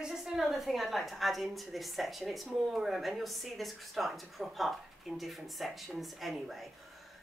there's just another thing I'd like to add into this section. It's more, um, and you'll see this starting to crop up in different sections anyway.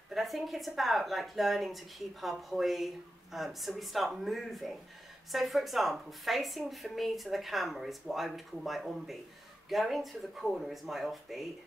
But I think it's about like learning to keep our poi, um, so we start moving. So for example, facing for me to the camera is what I would call my on beat. Going to the corner is my off beat.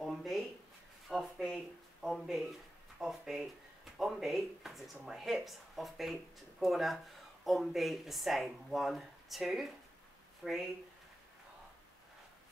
On beat, off beat, on beat, off beat, on beat, because it's on my hips, off beat to the corner, on beat the same. One, two, three,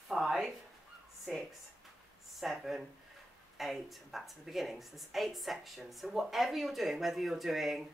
five, six, seven, eight, and back to the beginning. So there's eight sections. So whatever you're doing, whether you're doing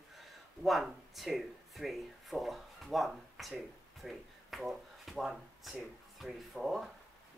one, two, three, four, one, two, three, four, one, two, three, four,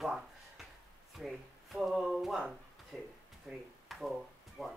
one, three, four, one, two, three, four, one,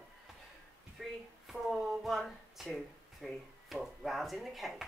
three, four, one, two, three, four. Round in the cake.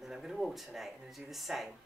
And then I'm going to alternate. I'm going to do the same.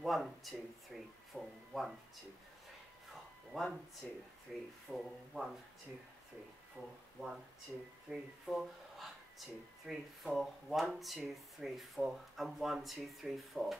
One, two, three, four, one, two, one, two, three, four, one, two, three, four, one, two, three, four, two, three, four, one, two, three, four, and one, two, three, four.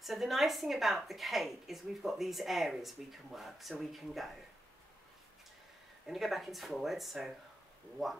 So the nice thing about the cake is we've got these areas we can work, so we can go. I'm going to go back into forward, so one,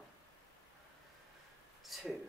two,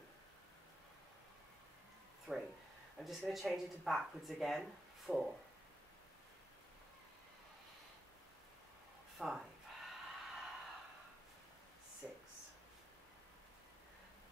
three. I'm just going to change it to backwards again, four, five, six.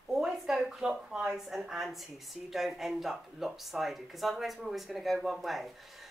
Always go clockwise and anti so you don't end up lopsided because otherwise we're always going to go one way.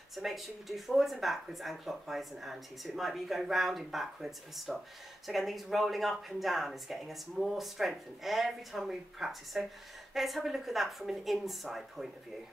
So make sure you do forwards and backwards and clockwise and anti. So it might be you go round in backwards and stop. So again, these rolling up and down is getting us more strength and every time we practice. So let's have a look at that from an inside point of view.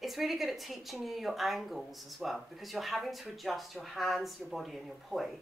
It's really good at teaching you your angles as well because you're having to adjust your hands, your body and your poi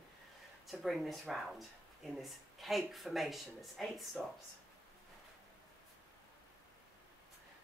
to bring this round in this cake formation. There's eight stops.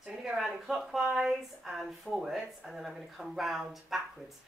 So I'm going to go around in clockwise and forwards and then I'm going to come round backwards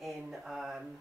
in um,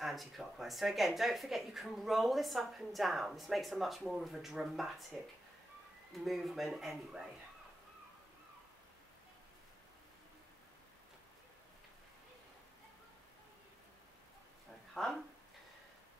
anti-clockwise. So again, don't forget you can roll this up and down. This makes a much more of a dramatic movement anyway. come.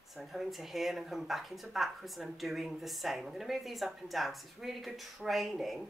So I'm coming to here and I'm coming back into backwards and I'm doing the same. I'm going to move these up and down because it's really good training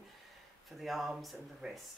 for the arms and the wrist.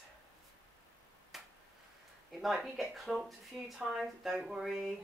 It might be get clonked a few times, don't worry.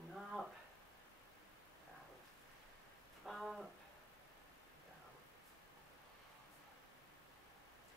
And up, down, up, down.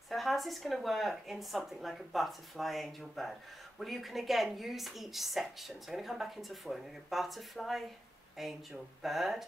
So how's this going to work in something like a butterfly angel bird? Well, you can again use each section. So I'm going to come back into four. I'm going to go butterfly, angel, bird,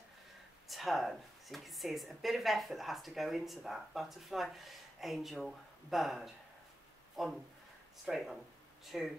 turn. So you can see there's a bit of effort that has to go into that. Butterfly, angel, bird. On, straight on. Two,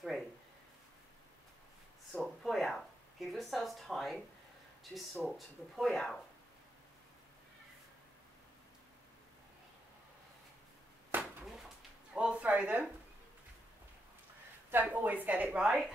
three. Sort the poi out. Give yourselves time to sort the poi out. Or throw them don't always get it right.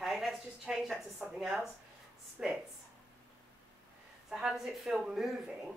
Okay, let's just change that to something else. Splits. So how does it feel moving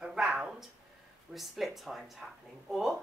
around with split times happening? Or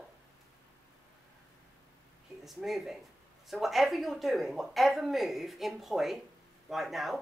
keep this moving. So whatever you're doing, whatever move in poi right now,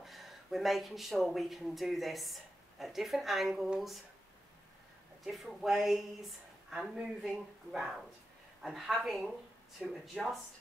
we're making sure we can do this at different angles, at different ways, and moving around. And having to adjust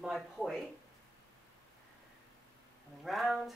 my poi around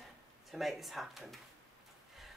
to make this happen.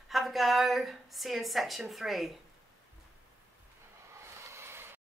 Have a go. See you in section three.